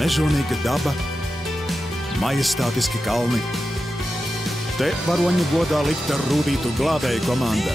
mežonīga daba, majestātiski kalni. Te varoņa godā likta rūtītu glābēju komanda,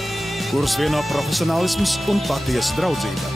kurus vieno profesionālisms un patiesa draudzība.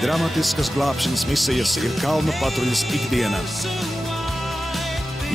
Dramatiskas glābšanas misijas ir kalnu patruļas ikdiena.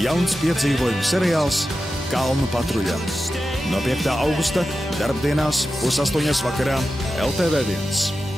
Jauns piedzīvojumu seriāls Kalnu patruļa. No 5. augusta darbdienās pusaustoņos vakarā LTV1.